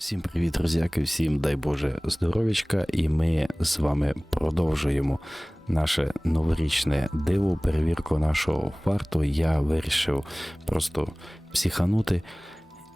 Всім привіт, друзяки, всім дай Боже здоров'ячка, і ми з вами продовжуємо наше новорічне диво, перевірку нашого фарту. Я вирішив просто психанути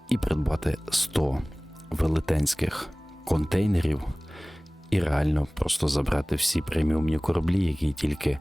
і придбати 100 велетенських контейнерів і реально просто забрати всі преміумні кораблі, які тільки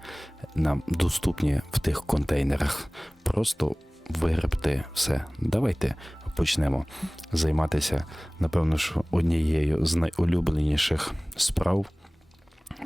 нам доступні в тих контейнерах. Просто вигребти все. Давайте почнемо займатися, напевно, що однією з найулюбленіших справ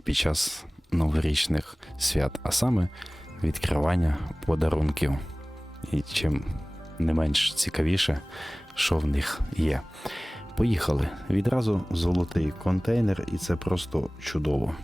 під час новорічних свят, а саме відкривання подарунків. І чим не менш цікавіше, що в них є. Поїхали. Відразу золотий контейнер, і це просто чудово.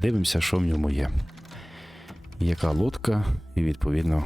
Дивимося, що в ньому є. Яка лодка, і відповідно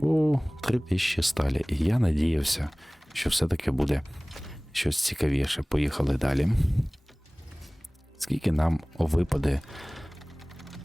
о, 3000 сталі. І я надіявся, що все-таки буде щось цікавіше. Поїхали далі. Скільки нам випаде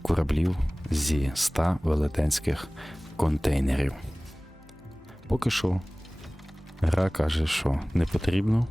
кораблів зі 100 велетенських контейнерів? Поки що гра каже, що не потрібно.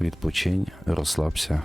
Відпочинь, розслабся,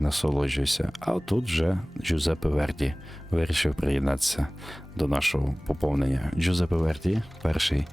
насолоджуйся. А тут вже Джузеппе Верді вирішив приєднатися до нашого поповнення. Джузеппе Верді, перший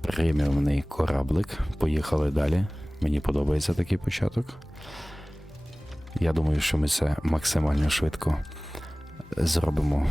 преміумний кораблик. Поїхали далі. Мені подобається такий початок. Я думаю, що ми це максимально швидко зробимо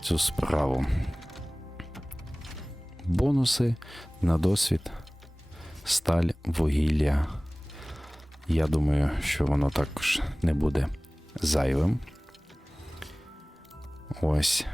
цю справу. Бонуси на досвід, сталь, вугілля. Я думаю, що воно також не буде зайвим. Ось.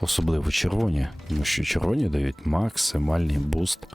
Особливо червоні, тому що червоні дають максимальний буст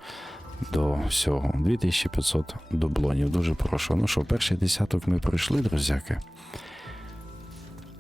до всього. 2500 дублонів. Дуже прошу. Ну що, перший десяток ми пройшли, друзяки.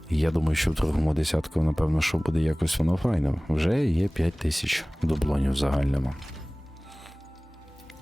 Я думаю, що в другому десятку, напевно, що буде якось воно файно. Вже є 5000 дублонів в загальному.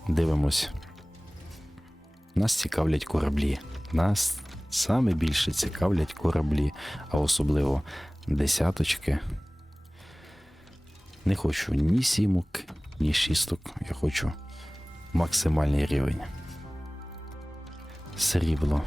Дивимось. Нас цікавлять кораблі. Нас саме більше цікавлять кораблі, а особливо десяточки. Не хочу ні сімок, ні шісток. Я хочу максимальний рівень. Срібло.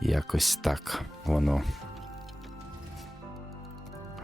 Якось так воно.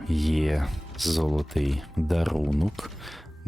Є золотий дарунок.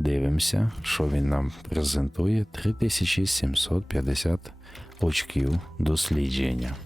Дивимося, що він нам презентує. 3750 очків дослідження.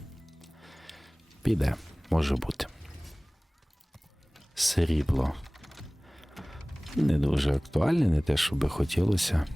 Піде, може бути. Срібло. Не дуже актуальне, не те, що би хотілося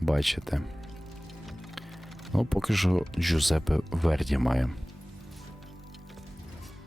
бачити. Ну, поки що Джузеппе Верді має.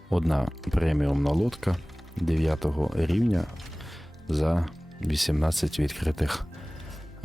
Одна преміумна лодка 9 рівня за 18 відкритих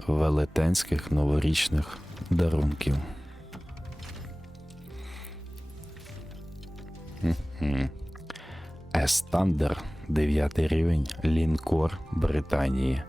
велетенських новорічних дарунків. Естандер 9 рівень лінкор Британії.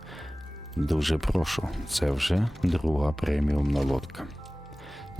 Дуже прошу, це вже друга преміумна лодка.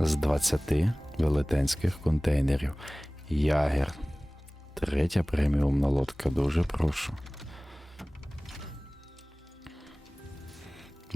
З 20 велетенських контейнерів. Ягер. Третя преміумна лодка. Дуже прошу.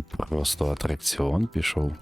Просто атракціон пішов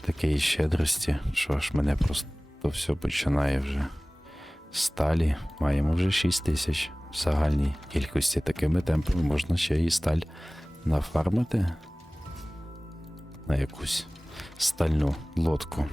такої щедрості, що аж мене просто все починає вже сталі. Маємо вже 6 тисяч в загальній кількості. Такими темпами можна ще і сталь нафармити на якусь стальну лодку.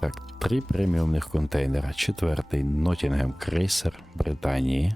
Так, три преміумних контейнера. Четвертий Nottingham Крейсер Британії.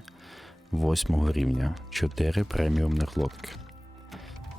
Восьмого рівня. Чотири преміумних лодки.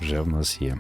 Вже в нас є.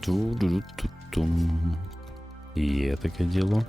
Ту-ду-ду-ту-тум. Є таке діло.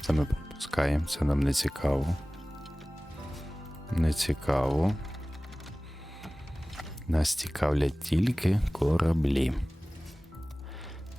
Це ми пропускаємо, це нам не цікаво. Не цікаво. Нас цікавлять тільки кораблі.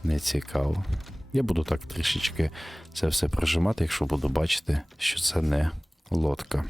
Не цікаво. Я буду так трішечки це все прожимати, якщо буду бачити, що це не лодка.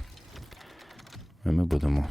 І ми будемо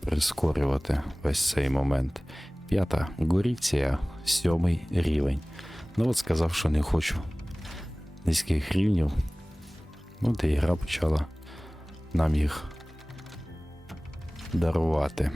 прискорювати весь цей момент. П'ята Горіція, сьомий рівень. Ну от сказав, що не хочу низьких рівнів. Ну, де гра почала нам їх дарувати.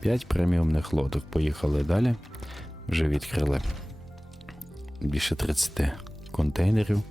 5 преміумних лодок. Поїхали далі. Вже відкрили більше 30 контейнерів.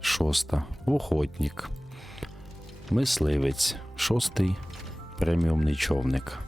Шоста. Охотник. Мисливець. Шостий преміумний човник.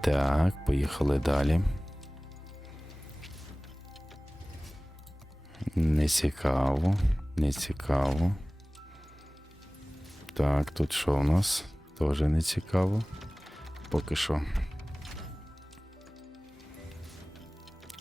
Так, поїхали далі. Не цікаво, не цікаво. Так, тут що у нас? Теж не цікаво. Поки що.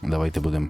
Давайте будемо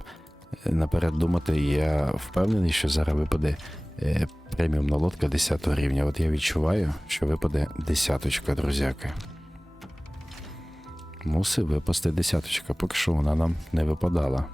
наперед думати. Я впевнений, що зараз випаде е, преміумна лодка 10 рівня. От я відчуваю, що випаде десяточка, друзяки. Мусить випасти десяточка, поки що вона нам не випадала.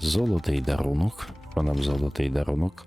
Золотий дарунок. Що нам золотий дарунок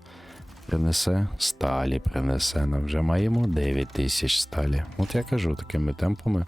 принесе? Сталі принесе. Нам вже маємо 9 тисяч сталі. От я кажу, такими темпами.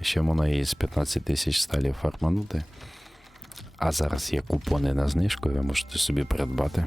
Ще можна і з 15 тисяч сталі фарманути. А зараз є купони на знижку, ви можете собі придбати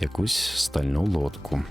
якусь стальну лодку.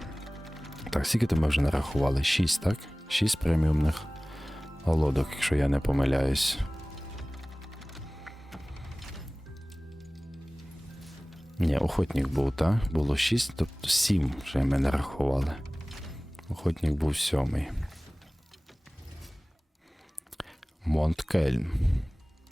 Так, скільки то ми вже нарахували? 6, так? 6 преміумних лодок, якщо я не помиляюсь. Ні, охотник був, так? Було 6, тобто 7 вже ми нарахували. Охотник був сьомий. Монткельм.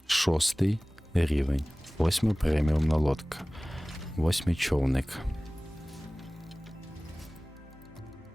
Шостий рівень. Восьмий преміумна лодка. Восьмий човник.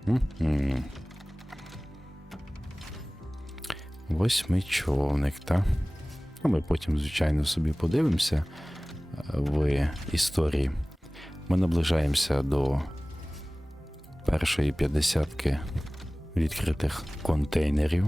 Мгм. Восьмий човник, так? Ну, ми потім, звичайно, собі подивимося в історії. Ми наближаємося до першої п'ятдесятки відкритих контейнерів.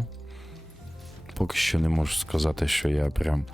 Поки що не можу сказати, що я прям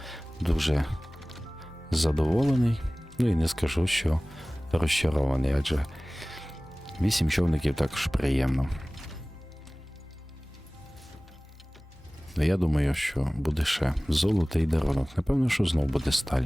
дуже задоволений. Ну і не скажу, що розчарований, адже вісім човників також приємно. Ну, Я думаю, що буде ще золотий дарунок. Напевно, що знов буде сталь.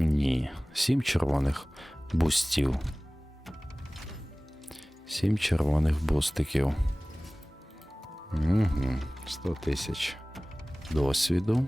Ні, сім червоних бустів. Сім червоних бустиків. Угу, 100 тисяч досвіду.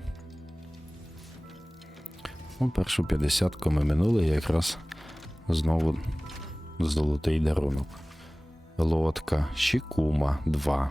Ну, першу 50 ми минули, якраз знову золотий дарунок. Лодка Шікума 2.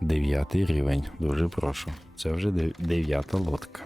Дев'ятий рівень. Дуже прошу. Це вже дев- дев'ята лодка.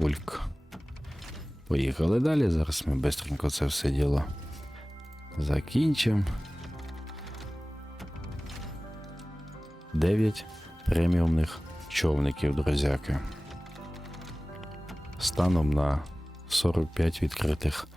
Бульк. Поїхали далі. Зараз ми швидко це все діло закінчимо. 9 преміумних човників, друзяки. Станом на 45 відкритих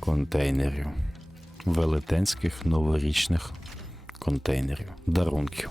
контейнерів. Велетенських новорічних контейнерів. Дарунків.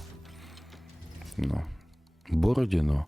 Ну. Бородіно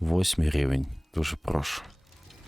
8 рівень. Дуже прошу.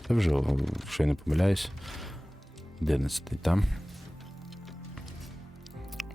Це вже, якщо я не помиляюсь. 11 там.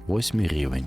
8 рівень.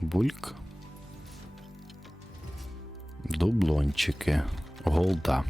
Бульк. Дублончики. Голда.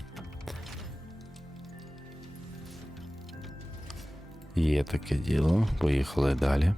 Є таке діло. Поїхали далі.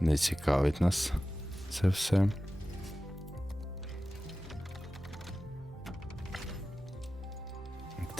Не цікавить нас це все.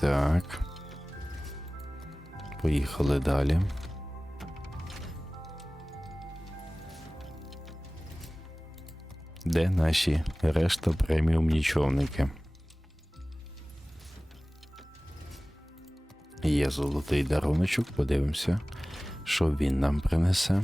Так. Поїхали далі. Де наші решта преміумні човники? Є золотий даруночок, подивимося, що він нам принесе.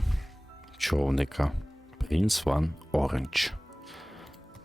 Човника. Принц Ван Оранж.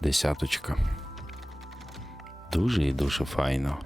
Десяточка. Дуже і дуже файно.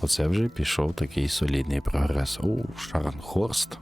Оце вже пішов такий солідний прогрес. О, Шарнхорст.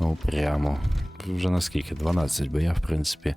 Ну, прямо. Вже наскільки? 12, бо я, в принципі,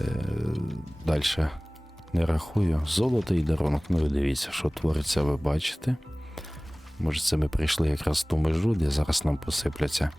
е, далі не рахую. Золотий дарунок. Ну, ви дивіться, що твориться, ви бачите. Може, це ми прийшли якраз в ту межу, де зараз нам посипляться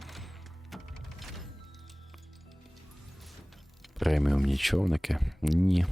Преміумні човники? Ні.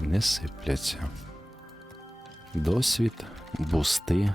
Не сипляться. Досвід, бусти.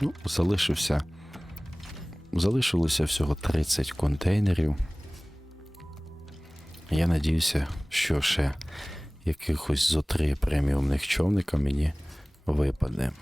Ну, залишився. Залишилося всього 30 контейнерів. Я надіюся, що ще якихось зо три преміумних човника мені випаде.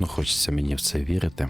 Ну, хочеться мені в це вірити.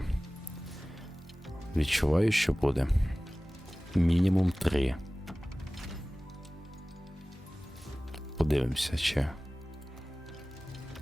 Відчуваю, що буде. Мінімум три. Подивимося, чи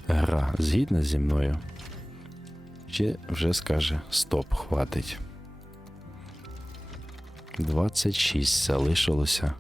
гра згідна зі мною. Чи вже скаже стоп, хватить. 26 залишилося.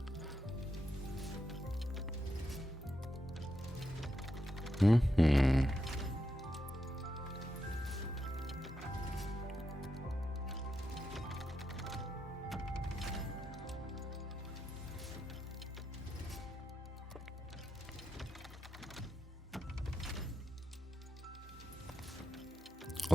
Угу.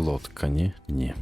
Лодка, ні? Ні.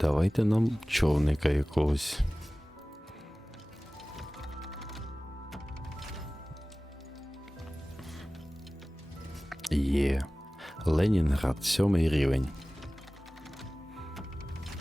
Давайте нам човника якогось. Є. Ленінград, сьомий рівень.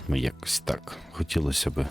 Ну, якось так. Хотілося б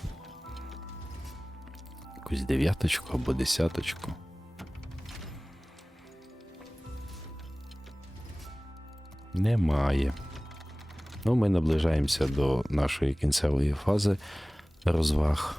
якусь дев'яточку або десяточку. Немає. Ну, ми наближаємося до нашої кінцевої фази розваг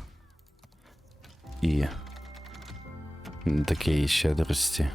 і такої щедрості.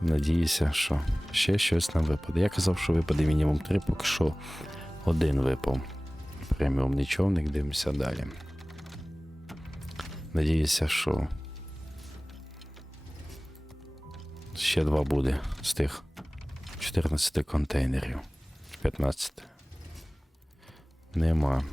Надіюся, що ще щось нам випаде. Я казав, що випаде мінімум три, поки що один випав. Преміумний човник, дивимося далі. Надіюся, що ще два буде з тих 14 контейнерів. 15. Нема.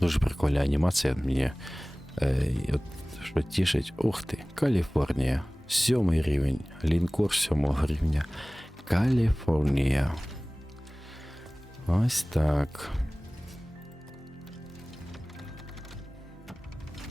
Дуже прикольна анімація мені. Е, от, що тішить. Ух ти, Каліфорнія. Сьомий рівень. Лінкор сьомого рівня. Каліфорнія. Ось так.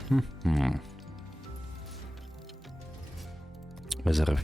Хм-хм. Ми зараз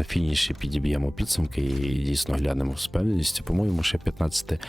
на фініші підіб'ємо підсумки і дійсно глянемо з певністю. По-моєму, ще 15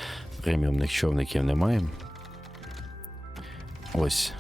преміумних човників немає. Ось.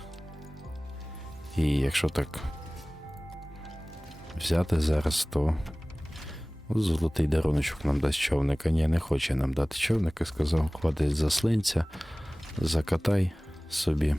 І якщо так взяти зараз, то золотий даруночок нам дасть човника. Ні, не хоче нам дати човника, сказав, хватить заслинця, закатай собі.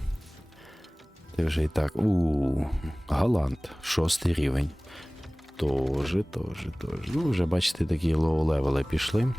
Ти вже і так. У Галант, шостий рівень. Тоже, тоже, тоже. Ну, вже бачите, такі лоу-левели пішли.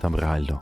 Там реально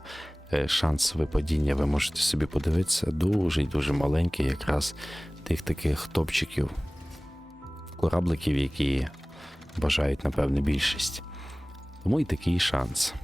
е, шанс випадіння, ви можете собі подивитися, дуже і дуже маленький, якраз тих таких топчиків, корабликів, які бажають, напевне, більшість. Тому і такий шанс.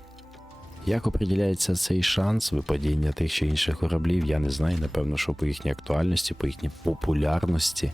Як определяється цей шанс випадіння тих чи інших кораблів, я не знаю. Напевно, що по їхній актуальності, по їхній популярності.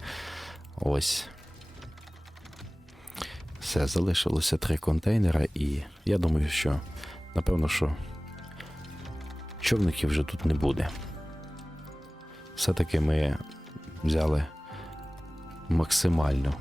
Ось. Все, залишилося три контейнера, і я думаю, що напевно, що човників вже тут не буде. Все-таки ми взяли максимально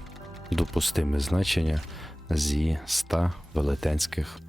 допустиме значення зі 100 велетенських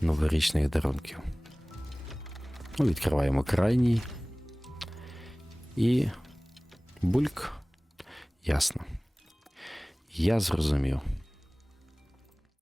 новорічних дарунків. Ну, відкриваємо крайній. І бульк. Ясно. Я зрозумів.